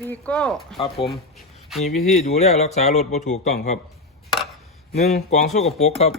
วีโก้ครับผมมีวิธีดูแลรักษารถบ่ถูกต้องครับหนึ่งกรองโซกปรกครับ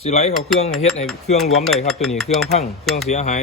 สิไหลเขาเครื่องให้เฮ็ดให้เครื่องรวมได้ครับ ตัวนี้เครื่องพังเครื่องเสียหาย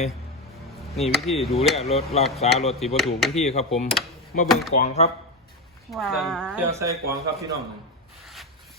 นี่วิธีดูแลรถรักษารถที่บ่ถูกวิธีครับผมมาเบิ่งกรองครับว้าดันยเจะใส่กรองครับพี่น้อง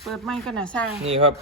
เปิดไม่ก็น่ะสร้างนี่ครับ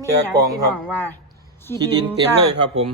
มีแกะกล่องครับย่าที่ว่าขี้ดินเต็มเลยครับ ผม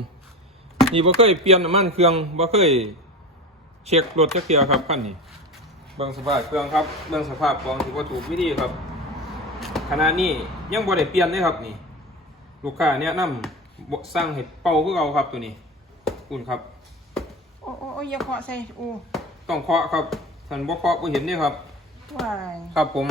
นี่บ่เคยเปลี่ยนน้ำมันเครื่องบ่เคย เช็ครถจักเทื่อครับคันนี้เบิ่งสภาพเครื่องครับเบิ่งสภาพกรองที่บ่ถูกวิธีครับขณะนี้ยังบ่ได้เปลี่ยนเลยครับนี่ ลูกค้าแนะนำบ่สั่งให้เป่าคือเอาครับตัวนี้คุณครับโอ้โอ้โอ้อย่าเคาะใส่โอ้ต้องเคาะครับท่านบ่เคาะบ่เห็นเด้ครับว้ายครับผม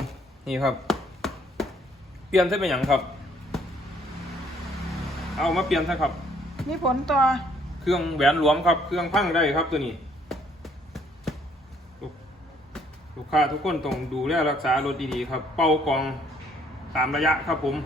นี่ครับ เปลี่ยนใช่เป็นหยังครับ เอามาเปลี่ยนซะครับ มีผลต่อเครื่องแหวนหลวมครับ เครื่องพังได้ครับตัวนี้ลูก ลูกค้าทุกคนต้องดูแลรักษารถดีๆครับ เป่ากองตามระยะครับผม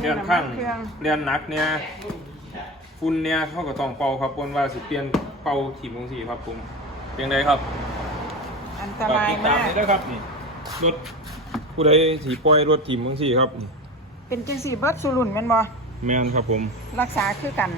เลียนข้างเครื่องเลียนหนักเนี่ยฝุ่นเนี่ยเขาก็ต้องเป่าครับบนว่าสิเปลี่ยนเป่าถีบลงสีครับผมเพียงใดครับ อันตรายติดตามากนี้ด้วยครับนี่รถผู้ใดสีปล่อยรถถีบลงสีครับนี่เป็นจังสี่เบิร์ดสุรุ่นแม่นบ่แมนครับผม รักษาคือกัน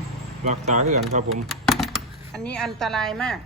รักษาคือกันครับผม อันนี้อันตรายมาก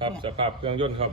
ครับสภาพเครื่องยนต์ครับ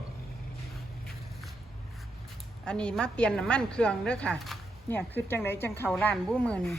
อันนี้มาเปลี่ยนน้ำมันเครื่องเด้อค่ะ เนี่ยคือจังไดจังเข้าร้านบู้มือนี่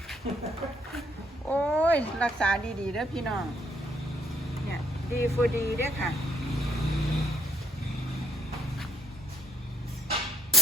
โอ้ย รักษาดีๆเด้อพี่น้อง เนี่ยดีฟูดีเด้อค่ะ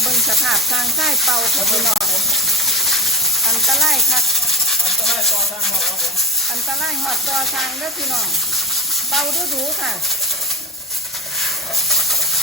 เบิ่งสภาพสร้างไส้เป่าของพี่น้อง อันตรายครับอันตรายต่อทางครับผมอันตรายหอดต่อสร้างเด้อพี่น้อง เป่าดูดูๆค่ะ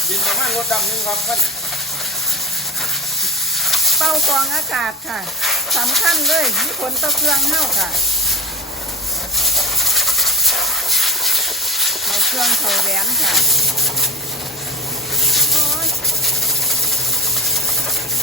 ยินประมาณรถดำหนึงครับท่านเป่ากรองอากาศค่ะสำคัญเลยมีผลต่อเครื่องเฮาค่ะเอาเครื่องเขาแหวนค่ะโอ้ย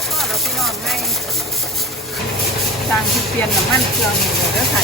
พ่อเราพี่น้องให้สร้างที่เปลี่ยนน้ำมันเครื่องนี่เยเด้อค่ะ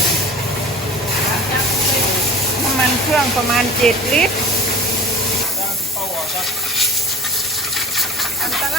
น้ำมันเครื่องประมาณเจ็ดลิตรทางเป้าออกครับ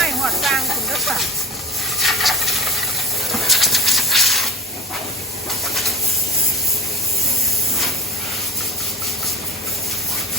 อันตรายหอดกลางคุณด้วยค่ะ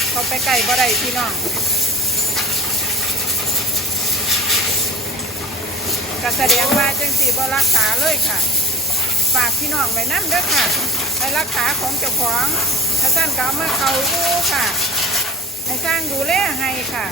เขาไปไก่บ่ได้พี่น้องก็แสดงว่าจังสีบ่รักษาเลยค่ะ ฝากพี่น้องไว้นั่นเด้อค่ะ ให้รักษาของเจ้าของถ้าท่านก็เอามาเขาดูค่ะ ให้สร้างดูแลให้ค่ะ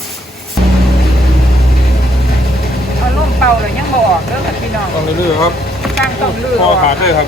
เอาล่มเป่าเลยยังบ ออกเด้อค่ะพี่น้องต้องเรื่อยๆครับกลางต้องลื่นคอขาดด้วยครับ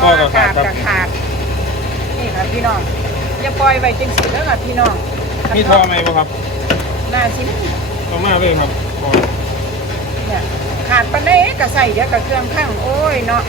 ข้อข้ออาขาดกาศครับ กับขาดนี่ค่ะพี่น้องอย่าปล่อยไว้จังสิเด้อค่ะพี่น้องมีท่อไหมบ่ครับหน้าชิ้นต่อมาเลยครับท่อเนี่ยขาดปานใดก็ใส่เดี๋ยวกับเครื่องข้างโอ้ยเนาะ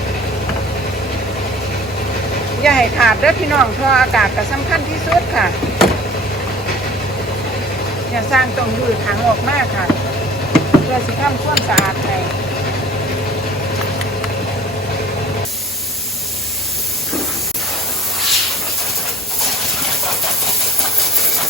อย่าให้ขาดเด้อพี่น้องท่ออากาศก็สำคัญที่สุดค่ะ อย่าสร้างตรงยืดถังออกมากค่ะเพื่อสิทำความสะอาดให้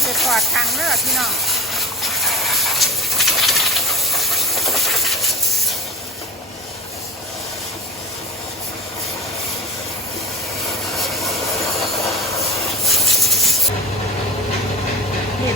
จะกอดทางเลือพี่น้อง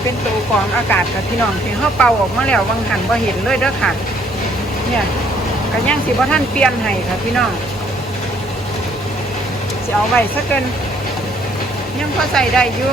เป็นตัวกรองอากาศค่ะพี่น้องที่เขาเป่าออกมาแล้วบางหันบ่เห็นเลยเด้อค่ะ เนี่ยก็ยังสิบ่ท่านเปลี่ยนให้ค่ะพี่น้องสิเอาไว้สักเกินยังพอใส่ได้อยู่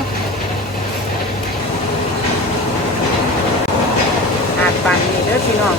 อาดปานนี้เด้อพี่น้อง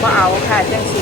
ก็เอาค่ะจังสิ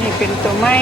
นี่เป็นตัวไม้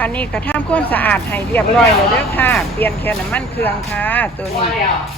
อันนี้กระทำความสะอาดให้เรียบร้อยเลยเด้อค่ะ เปลี่ยนแค่น้ำมันเครื่องค่ะ ตัวนี้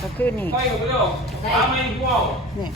ก็คือนี่เรื่องตามไม่พวกนี่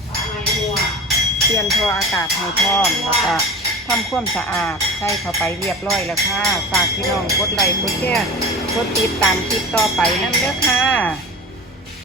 เปลี่ยนท่ออากาศให้พร้อมแล้วก็ทำความสะอาดใส่เข้าไปเรียบร้อยแล้วค่ะ ฝากพี่น้องกดไลค์กดแชร์กดติดตามคลิปต่อไปนั่นเด้อค่ะ